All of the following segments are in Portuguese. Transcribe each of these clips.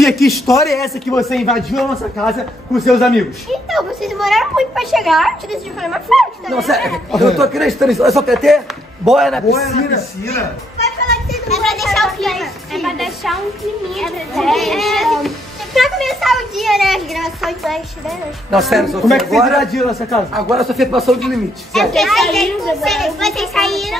Sofia, que história é essa que você invadiu a nossa casa com seus amigos? Então, vocês demoraram muito pra chegar. A gente decidiu fazer mais forte, tá Não, sério, eu tô acreditando nisso. Olha só, PT, boia na Boia piscina. na piscina. Vai falar que vocês não É pra deixar o clima. É pra deixar um climinha. É, pra começar o dia, né? As gravações mais, né? Não, sério, Sofia, Como é que você agora, invadiu a nossa casa? agora a Sofia passou do limite. É porque vocês, vocês, vocês saíram,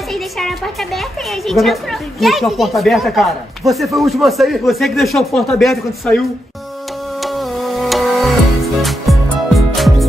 vocês deixaram a porta aberta e a gente Quando entrou. E aí, deixou a porta aberta, cara. Você foi o último a sair. Você que deixou a porta aberta quando saiu.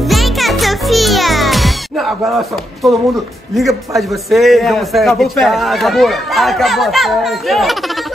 Vem cá, Sofia! Não, agora olha só, todo mundo liga pro pai de vocês, É, vamos sair acabou aqui de casa. acabou. Ah, acabou a festa.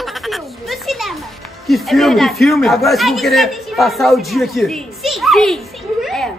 Que filme, que filme. Agora vocês vão querer passar o dia aqui. Sim, sim. É.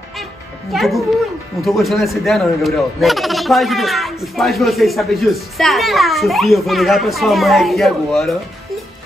Não tô, não tô gostando dessa ideia não, hein, Gabriel. Os pais, de, os pais de vocês sabem disso? Sabe? Sofia, eu vou ligar pra sua mãe aqui agora.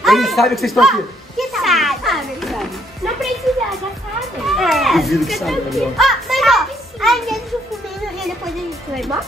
Eles sabem que vocês estão aqui. Que sabe? Não precisa, já sabe. É. Duvido que sabe, Gabriel. Ó, mas ó, às vezes o filminho e depois a gente vai embora.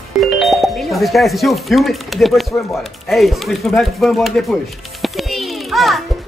Vocês querem assistir o filme e depois vocês vão embora. É isso. Vocês prometem que vão embora depois. Sim. Ó,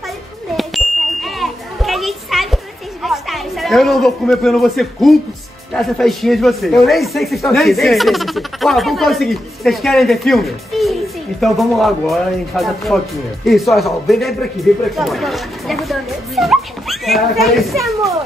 podem comer. É, porque a gente sabe que vocês gostaram. sabe? Eu não vou comer porque eu não vou ser cúmplice dessa festinha de vocês. Eu nem sei que vocês estão aqui. Nem sei, nem sei. Ó, vamos fazer o seguinte. Vocês querem ver filme? Sim, sim. Então vamos lá agora e a gente faz a fofoquinha. Isso, olha só, vem, vem por aqui, vem por aqui. Caraca, olha isso.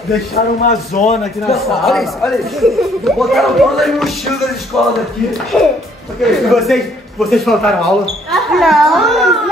Deixaram uma zona aqui na Olha sala. isso, olha isso. Botaram todas as mochilas das escolas aqui. E vocês, vocês faltaram aula? Não, não,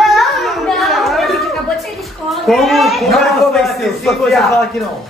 Como? Como Não, não não, não, ser? não, Se você falar que não.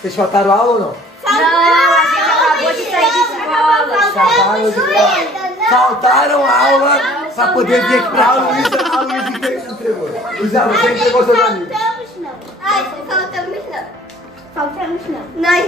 Vocês faltaram aula ou não? Não, a gente acabou de sair da escola. Faltaram de aula. Faltaram aula pra poder vir aqui pra A aula. Luísa, a Luísa entregou. entregou. Luísa, você entregou seus amigos. Faltamos não. Ai, faltamos não. Faltamos não. Nós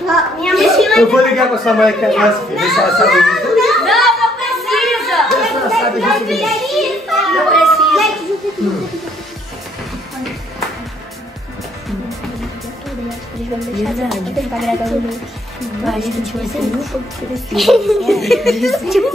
não. Minha mochila Eu vou ligar pra sua mãe aqui agora, Sofia. Ver se ela sabe disso. Não, não pra gravar o meu.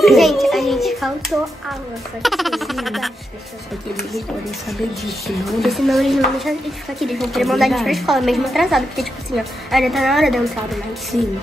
Gente, a gente faltou aula, só que eles podem saber disso, não? Porque senão eles não vão deixar a gente ficar aqui, eles vão querer mandar a gente pra escola, mesmo atrasado, porque tipo assim, ó, ainda tá na hora da entrada, mas sim.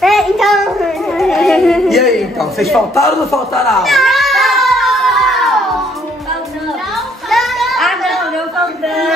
é, então. E aí, então? Vocês faltaram ou não faltaram aula? Ah, não, não faltou.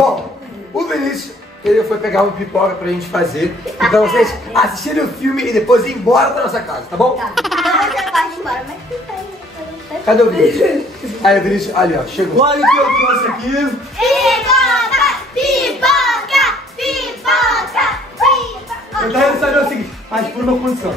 Bom, o Vinícius, ele foi pegar uma pipoca pra gente fazer. Então vocês assistirem o filme e depois ir embora pra nossa casa, tá bom? Você vai embora, mas que tá Cadê o Vinícius? Aí o Vinícius, ali ó, chegou. Olha o que eu trouxe aqui. Pipoca! Pipoca! Pipoca! Pipoca! Eu quero saber o seguinte, mas por uma condição.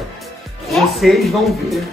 Vocês vão ver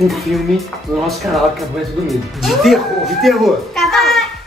um filme no nosso canal Acampamento do Medo. De terror, de terror. Tá?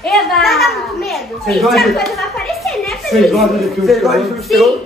Eba! Tá com medo? Vocês gostam de, coisa vai aparecer, né, vocês gostam de filme Vocês de gostam de terror? filme de terror?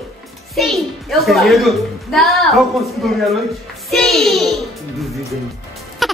Sim! Eu Tem gosto. medo? Não. Não consigo dormir à noite? Sim!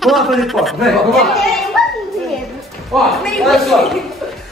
Vamos lá fazer pipoca, vem, vamos lá. Eu tenho medo. Ó, olha só.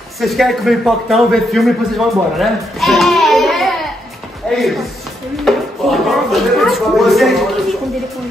Vocês querem comer pipoca então, ver filme e depois vocês vão embora, né? É isso. Vocês,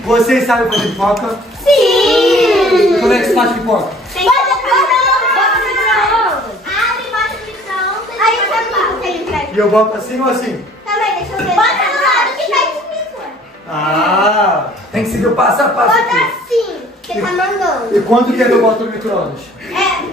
vocês sabem fazer pipoca? Sim! Como é que se faz pipoca? Tem bota no micro-ondas. Abre, bota no micro-ondas. Aí você bota. E eu boto assim ou assim? Também, deixa eu ver. Bota no lado que tá escrito. Ah! Tem que seguir o passo a passo Bota aqui. assim, que tá mandando. E quanto que é que eu boto no micro-ondas? É,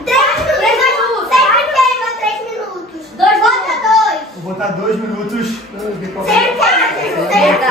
três minutos. Sempre queima três minutos. Dois Bota dois. Vou botar dois minutos queima. Sempre queima.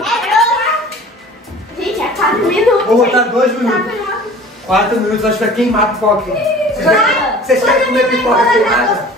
É dois. Gente, é quatro minutos. Vou botar dois minutos. minutos. Quatro minutos, acho que vai queimar a pipoca. Vocês querem comer pipoca queimada?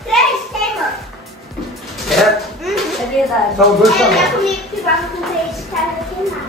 Verdade. São dois Eu já tamanhos. queimadas.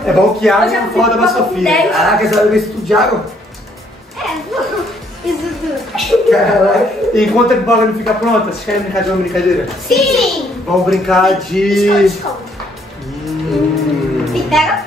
É bom que água não foda com Sofia. Caraca, essa hora isso tudo de água? É, isso tudo. Caraca. E enquanto a pipoca não fica pronta, vocês querem brincar de uma brincadeira? Sim. Vamos brincar de. Esconde, esconde. Pega?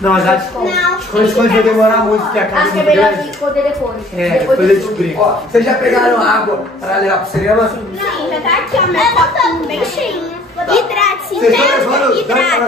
Não, mas acho Não. esconde, esconde vai demorar muito, porque a casa Acho é que é muito melhor esconder depois. É, depois a gente brinca. Ó, vocês já pegaram água pra levar pro cinema? Sim, já tá aqui, ó. Meu copinho bem cheinho. Hidrate-se. Vocês estão levando- Hidrate.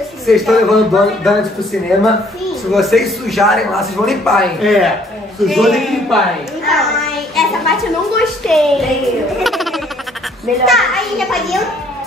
assim. Vocês estão levando don- donuts pro cinema. Sim. Se vocês sujarem lá, vocês vão limpar, hein? É, sujou tem que limpar, hein? Ai, essa parte eu não gostei. Melhor. Tá, aí já ir?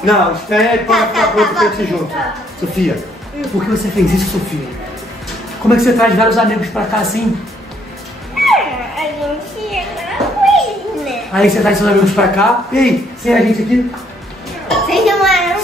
Não, isso é pra, Tá, tá, outro tá, tá. junto. Sofia, por que você fez isso, Sofia? Como é que você traz vários amigos pra cá assim? A gente é aquela né? Aí você traz seus amigos pra cá, ei, sem a gente aqui?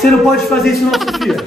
Você não pode fazer isso não, Sofia.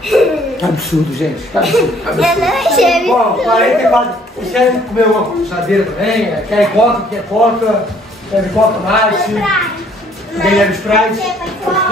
Que absurdo, gente. Que absurdo. Eu não achei. Bom, 44. Vocês querem comer alguma puxadeira também? É, Querem coca? Quer coca? Querem coca mais? Alguém leva Sprite?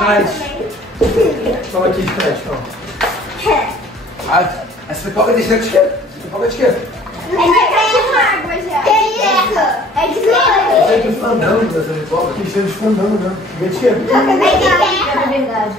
Sprite. Toma aqui Sprite, toma. Ah, essa de esquerda, de esquerda. Essa pipoca de esquerda. É de água. Que? É de terra. Cheio de fandango dessa uniforme. Cheio de fandango, né? Mentira. É de terra. É verdade.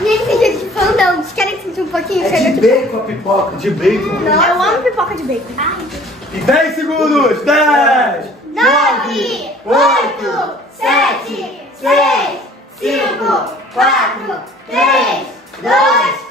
Nem sentido de fandango. Querem sentir um pouquinho? É de bacon a pipoca. De bacon. Eu amo pipoca de bacon. Ai. E 10 segundos. 10, 9, 8, 7, 6, 5, 4, 3, 2,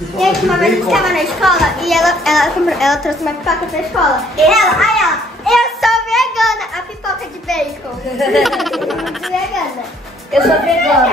Gente, uma vez a gente estava na escola e ela, ela, comprou- ela trouxe uma pipoca pra escola. E ela, aí ela, eu sou vegana. A pipoca de bacon. Muito vegana. Eu sou vegana.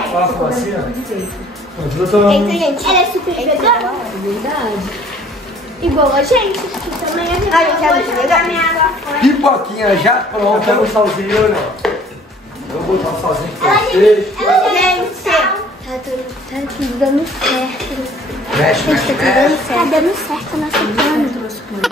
Assim. Eu tô Eita, gente. Ela é super vegana. Verdade. Igual a gente. Que também é vegana. é Ai, eu quero jogar minha água fora. Pipoquinha já pronta. quero um salzinho, não. Eu vou botar um salzinho pra vocês. Gente, tá tudo, tá tudo dando certo. Mexe, mexe, mexe. Tá dando certo o nosso plano.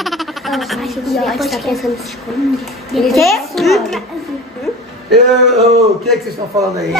Acho que a tá pensando se esconder. O que, é que vocês estão falando aí?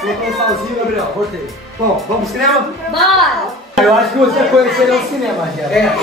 Colocou um salzinho, Gabriel. Botei. Bom, vamos pro cinema? Bora! Eu acho que você conheceram o cinema, já. É,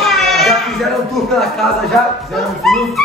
já fizeram um tour pela casa já? Fizeram um tour?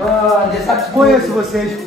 Ah, já sabe Conheço vocês.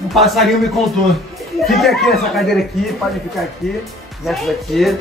Um passarinho me contou. Fique aqui nessa cadeira aqui, pode ficar aqui, nessa daqui.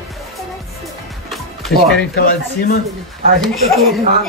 Vocês Ó. querem ficar lá de cima? A gente vai colocar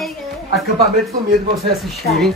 acampamento do medo pra vocês assistirem.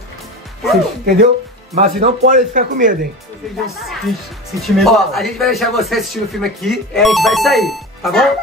Vocês- entendeu? Mas vocês não podem ficar com medo, hein? Vocês vão se- sentir medo. Ó, a gente vai deixar vocês assistindo o filme aqui e a gente vai sair, tá bom?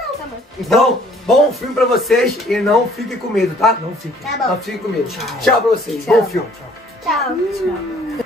Então, bom filme pra vocês e não fiquem com medo, tá? Não fiquem. Tá bom. Não fiquem com medo. Tchau pra vocês. Bom filme. Tchau.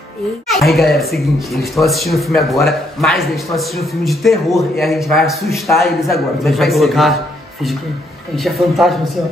Aí galera, é o seguinte, eles estão assistindo o filme agora, mas eles estão assistindo um filme de terror e a gente vai assustar eles agora. A gente vai colocar. Finge que a gente é fantasma assim, ó.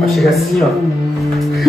Vai chegar assim, ó.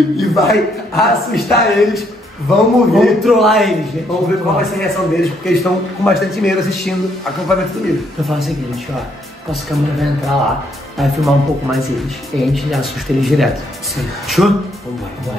E vai assustar eles. Vamos ver. Vamos trollar eles, gente. Vamos ver qual vai ser a reação deles, porque eles estão com bastante medo assistindo acampamento do medo. Eu falo o seguinte, ó. Nossa câmera vai entrar lá, vai filmar um pouco mais eles. E a gente assusta eles direto. Sim. Show? Vamos lá, vamos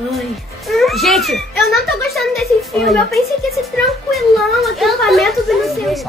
lá. Gente, Eu não tô gostando desse filme. Eu pensei que ia ser tranquilão, acampamento do não sei.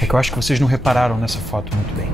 É que eu acho que vocês não repararam nessa foto muito bem.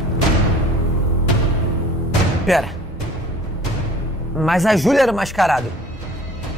Pera. Mas a Júlia era o mascarado.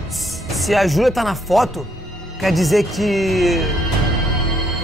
Se a Júlia tá na foto, quer dizer que.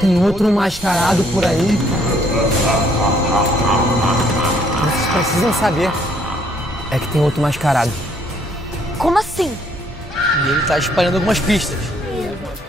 Tem outro mascarado por aí. Vocês precisam saber. É que tem outro mascarado. Como assim? E ele tá espalhando algumas pistas.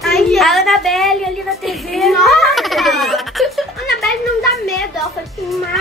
Ai, A Annabelle ali na TV. Nossa! Annabelle não dá medo, ela foi filmada.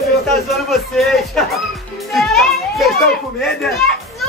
Deus tá zoando vocês. Vocês estão com medo, é?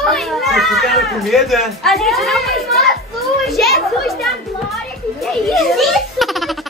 Jesus, Vocês ficaram com medo, é? A gente não Jesus! Jesus da isso?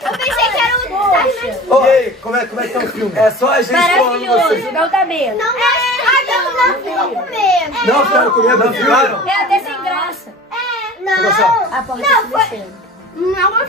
Eu pensei que era o E aí, como é, como é que tá o filme? É só a gente falando vocês. Maravilhoso, não dá medo. Não, é, ai, não, não ficou com medo. Não ficaram com medo, não ficaram? É até sem graça. É, não. A porta Não, se foi- mexendo. Não,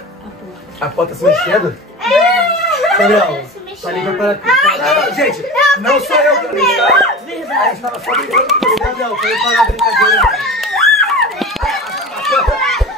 A porta se mexendo? é. Gabriel, tá ligando para... Não, não, gente, não sou eu que Verdade. A gente tava só brincando com você. Gabriel, quero parar a brincadeira.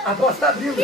A porta tá abrindo.